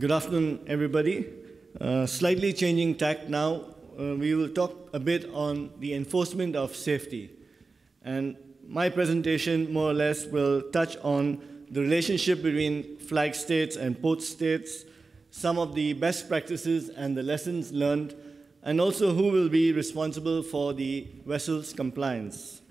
Good afternoon, everybody. Uh, slightly changing tack now. Uh, we will talk a bit on the enforcement of safety. And my presentation, more or less, will touch on the relationship between flag states and port states, some of the best practices and the lessons learned, and also who will be responsible for the vessel's compliance.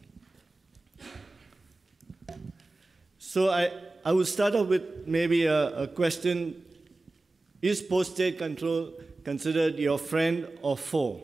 So I, I will start off with maybe a, a question. Is port-state control considered your friend or foe?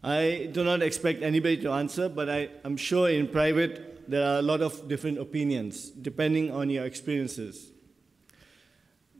I do not expect anybody to answer, but I, am sure in private there are a lot of different opinions depending on your experiences.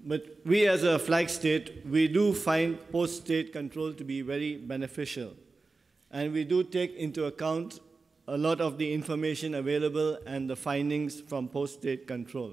But we as a flag state, we do find port-state control to be very beneficial. And we do take into account a lot of the information available and the findings from port-state control.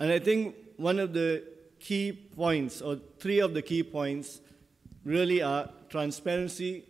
And I think one of the key points, or three of the key points, really are transparency,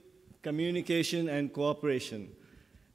communication, and cooperation.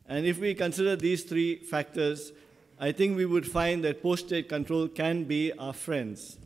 And if we consider these three factors, I think we would find that port-state control can be our friends.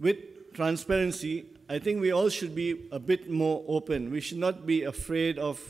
With transparency, I think we all should be a bit more open. We should not be afraid of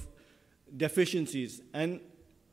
deficiencies. And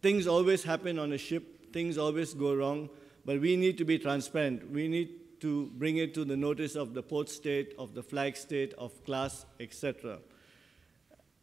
things always happen on a ship, things always go wrong, but we need to be transparent. We need to bring it to the notice of the port state, of the flag state, of class, etc.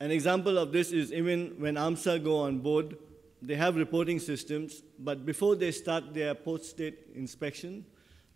An example of this is even when AMSA go on board, they have reporting systems, but before they start their port state inspection,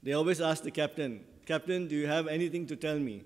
they always ask the captain, Captain, do you have anything to tell me?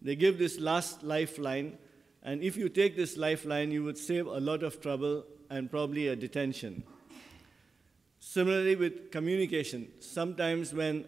They give this last lifeline, and if you take this lifeline, you would save a lot of trouble and probably a detention. Similarly, with communication, sometimes when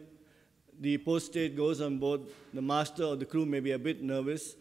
the port state goes on board, the master or the crew may be a bit nervous,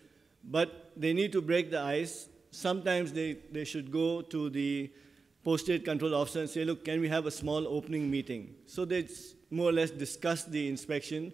but they need to break the ice. Sometimes they, they should go to the port state control officer and say, look, can we have a small opening meeting? So they more or less discuss the inspection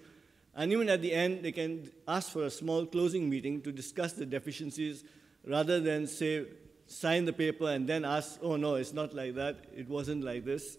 and even at the end, they can ask for a small closing meeting to discuss the deficiencies rather than say, sign the paper and then ask, oh no, it's not like that, it wasn't like this.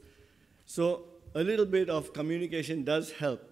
So a little bit of communication does help.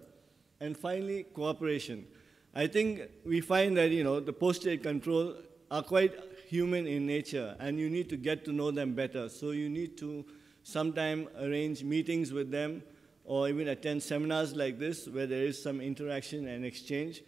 And finally, cooperation. I think we find that, you know, the port-state control are quite human in nature and you need to get to know them better. So you need to sometime arrange meetings with them or even attend seminars like this where there is some interaction and exchange.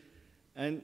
And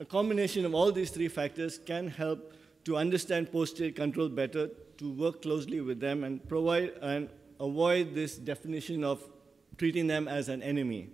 a combination of all these three factors can help to understand port-state control better, to work closely with them and provide and avoid this definition of treating them as an enemy.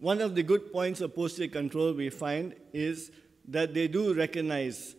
One of the good points of port-state control we find is that they do recognize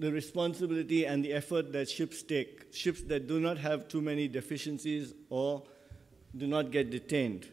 the responsibility and the effort that ships take, ships that do not have too many deficiencies or do not get detained.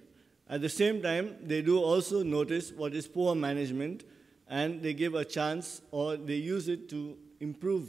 At the same time, they do also notice what is poor management and they give a chance or they use it to improve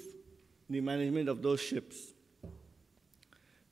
the management of those ships.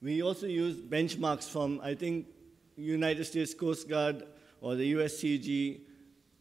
We also use benchmarks from, I think, United States Coast Guard or the USCG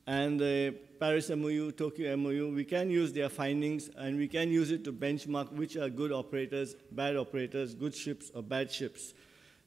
and the Paris MOU, Tokyo MOU, we can use their findings and we can use it to benchmark which are good operators, bad operators, good ships or bad ships.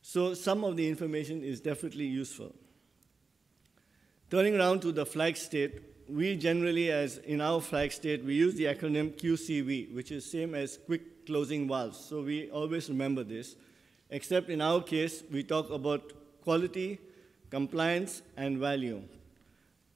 So some of the information is definitely useful. Turning around to the flag state, we generally, as in our flag state, we use the acronym QCV, which is same as quick closing valves. So we always remember this, except in our case, we talk about quality, compliance, and value.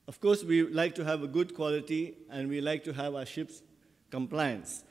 Of course, we like to have a good quality and we like to have our ships compliance.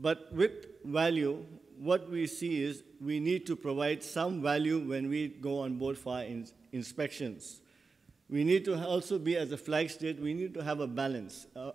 But with value, what we see is we need to provide some value when we go on board for our ins inspections. We need to also be, as a flag state, we need to have a balance. Uh,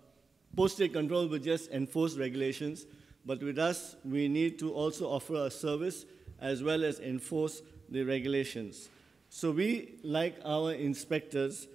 Port-state control will just enforce regulations, but with us, we need to also offer a service as well as enforce the regulations. So we, like our inspectors,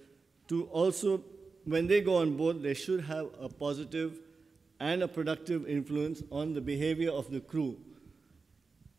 to also, when they go on board, they should have a positive and a productive influence on the behavior of the crew.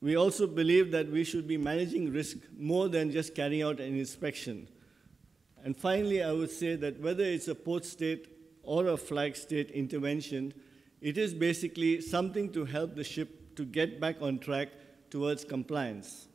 We also believe that we should be managing risk more than just carrying out an inspection. And finally, I would say that whether it's a port state or a flag state intervention, it is basically something to help the ship to get back on track towards compliance.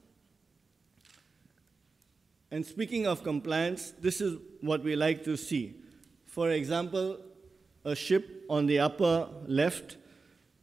And speaking of compliance, this is what we like to see. For example, a ship on the upper left,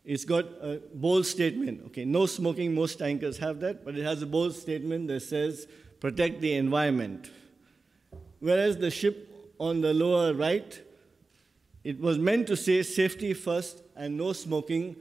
it's got a bold statement. Okay, no smoking, most tankers have that, but it has a bold statement that says, protect the environment. Whereas the ship on the lower right, it was meant to say safety first and no smoking,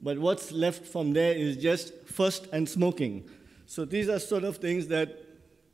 but what's left from there is just first and smoking. So these are sort of things that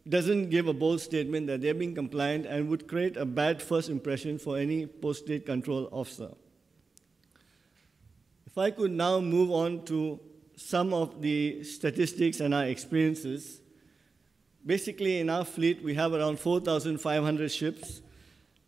doesn't give a bold statement that they're being compliant and would create a bad first impression for any port-state control officer. If I could now move on to some of the statistics and our experiences. Basically, in our fleet, we have around 4,500 ships,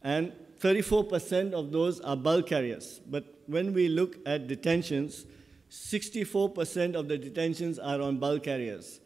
and 34% of those are bulk carriers. But when we look at detentions, 64% of the detentions are on bulk carriers.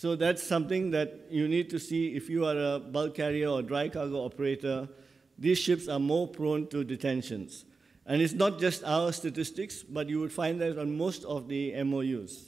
So that's something that you need to see if you are a bulk carrier or dry cargo operator. These ships are more prone to detentions. And it's not just our statistics, but you would find that on most of the MOUs.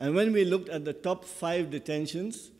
And when we looked at the top five detentions,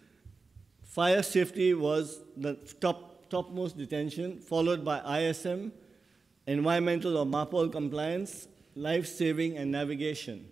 fire safety was the top, topmost detention, followed by ISM, environmental or MARPOL compliance, life saving, and navigation.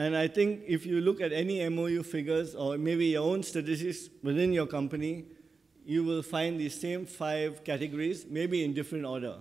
And I think if you look at any MOU figures or maybe your own statistics within your company, you will find the same five categories, maybe in different order.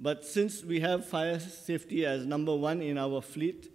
But since we have fire safety as number one in our fleet,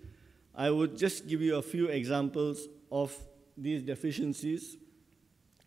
I would just give you a few examples of these deficiencies.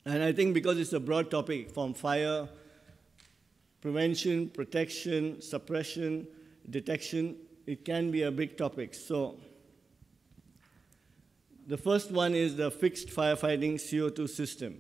And I think because it's a broad topic from fire, prevention, protection, suppression, detection, it can be a big topic. So the first one is the fixed firefighting CO2 system.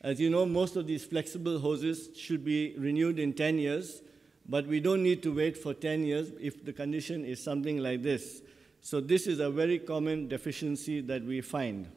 As you know, most of these flexible hoses should be renewed in 10 years, but we don't need to wait for 10 years if the condition is something like this. So this is a very common deficiency that we find.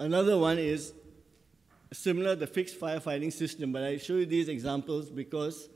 Another one is similar, the fixed firefighting system, but I show you these examples because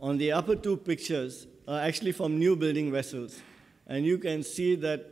on the upper two pictures are actually from new building vessels. And you can see that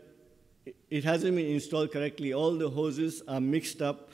it hasn't been installed correctly. All the hoses are mixed up.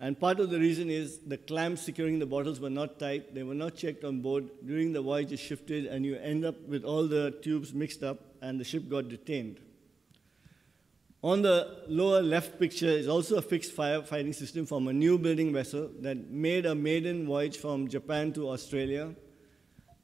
And part of the reason is the clamps securing the bottles were not tight. They were not checked on board. During the voyage, it shifted, and you end up with all the tubes mixed up, and the ship got detained. On the lower left picture is also a fixed firefighting system from a new building vessel that made a maiden voyage from Japan to Australia.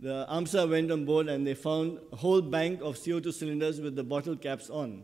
The AMSA went on board and they found a whole bank of CO2 cylinders with the bottle caps on.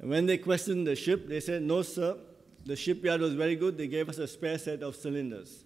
And when they questioned the ship, they said, no, sir, the shipyard was very good. They gave us a spare set of cylinders.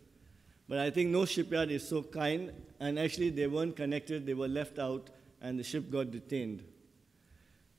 But I think no shipyard is so kind, and actually they weren't connected, they were left out, and the ship got detained.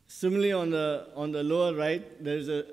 Similarly, on the, on the lower right, there's a,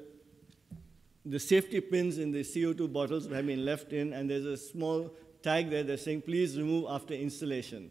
the safety pins in the CO2 bottles have been left in, and there's a small tag there that's saying, please remove after installation.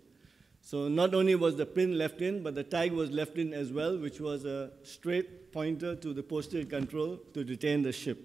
So not only was the pin left in, but the tag was left in as well, which was a straight pointer to the port-state control to detain the ship.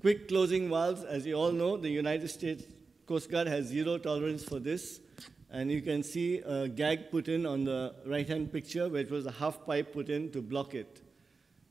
Quick closing valves, as you all know, the United States Coast Guard has zero tolerance for this. And you can see a gag put in on the right-hand picture, it was a half pipe put in to block it.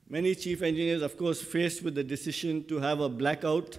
Many chief engineers, of course, faced with the decision to have a blackout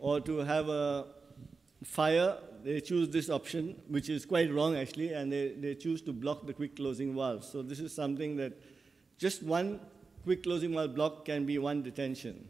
or to have a fire, they choose this option, which is quite wrong actually, and they, they choose to block the quick closing valve. So this is something that just one quick closing valve block can be one detention.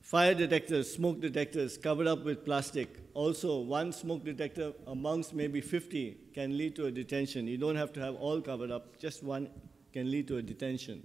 Fire detectors, smoke detectors covered up with plastic. Also, one smoke detector amongst maybe 50 can lead to a detention. You don't have to have all covered up, just one can lead to a detention.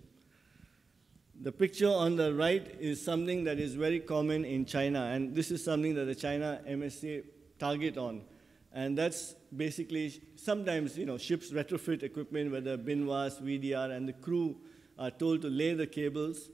The picture on the right is something that is very common in China, and this is something that the China MSA target on. And that's basically sometimes you know ships retrofit equipment, whether BNWAS, VDR, and the crew are told to lay the cables,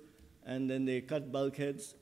and then they cut bulkheads,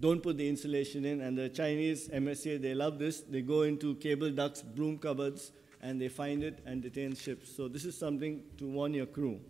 don't put the insulation in, and the Chinese MSA, they love this. They go into cable ducts, broom cupboards, and they find it and detain ships. So this is something to warn your crew.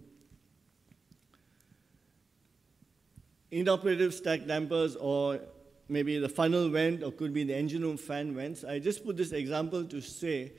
Inoperative stack dampers or maybe the funnel vent or could be the engine room fan vents. I just put this example to say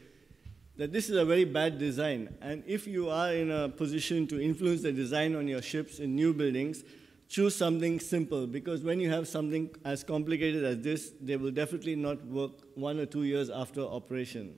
that this is a very bad design. And if you are in a position to influence the design on your ships in new buildings, choose something simple because when you have something as complicated as this, they will definitely not work one or two years after operation.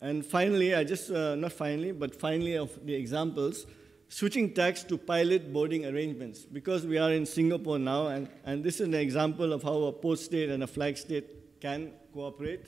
And finally, I just, uh, not finally, but finally of the examples, switching tacks to pilot boarding arrangements. Because we are in Singapore now, and, and this is an example of how a port state and a flag state can cooperate.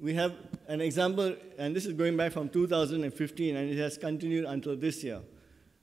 We have an example, and this is going back from 2015, and it has continued until this year,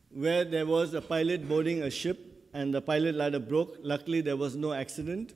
where there was a pilot boarding a ship, and the pilot ladder broke. Luckily, there was no accident.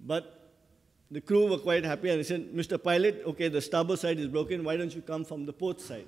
But the crew were quite happy and they said, Mr. Pilot, okay, the starboard side is broken, why don't you come from the port side?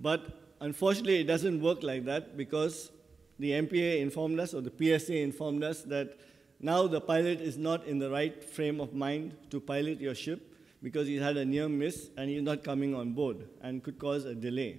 But unfortunately, it doesn't work like that because the MPA informed us, or the PSA informed us, that now the pilot is not in the right frame of mind to pilot your ship because he had a near miss and he's not coming on board and could cause a delay.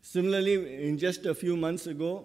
Similarly, in just a few months ago,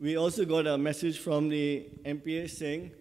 we also got a message from the MPA saying,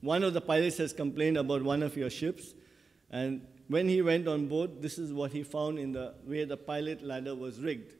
one of the pilots has complained about one of your ships, and when he went on board, this is what he found in the way the pilot ladder was rigged.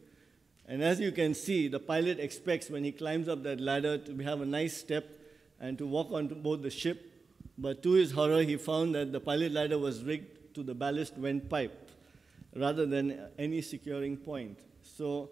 And as you can see, the pilot expects when he climbs up that ladder to have a nice step and to walk onto board the ship. But to his horror, he found that the pilot ladder was rigged to the ballast vent pipe rather than any securing point. So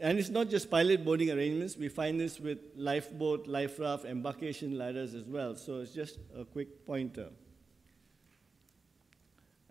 and it's not just pilot boarding arrangements. We find this with lifeboat, life raft, embarkation ladders as well. So it's just a quick pointer.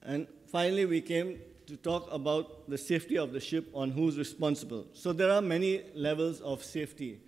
And finally, we came to talk about the safety of the ship on who's responsible. So there are many levels of safety.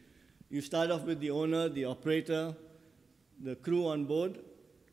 You start off with the owner, the operator, the crew on board,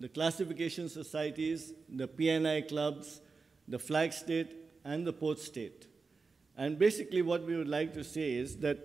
the classification societies, the P&I clubs, the flag state, and the port state. And basically, what we would like to say is that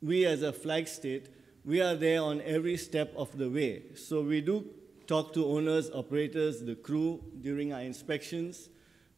we, as a flag state, we are there on every step of the way. So we do talk to owners, operators, the crew during our inspections.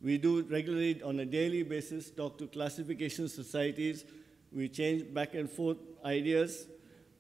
We do regularly, on a daily basis, talk to classification societies. We change back and forth ideas,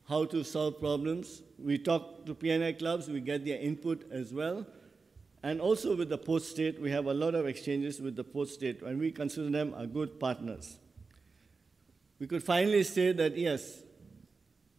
how to solve problems. We talk to P&I clubs, we get their input as well. And also with the port state, we have a lot of exchanges with the port state, and we consider them our good partners. We could finally say that, yes,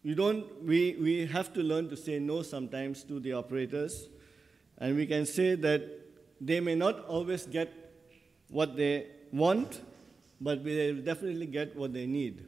we, don't, we, we have to learn to say no sometimes to the operators, and we can say that they may not always get what they want, but they definitely get what they need.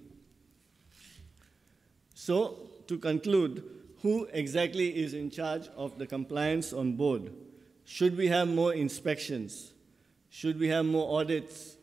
So, to conclude, who exactly is in charge of the compliance on board? Should we have more inspections? Should we have more audits?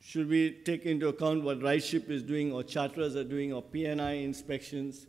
Should we take into account what RightShip is doing or charterers are doing or P&I inspections?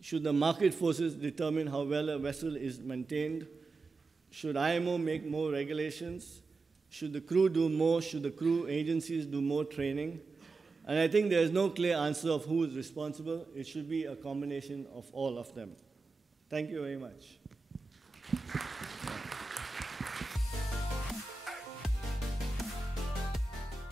Should the market forces determine how well a vessel is maintained? Should IMO make more regulations? Should the crew do more? Should the crew agencies do more training? And I think there is no clear answer of who is responsible. It should be a combination of all of them. Thank you very much.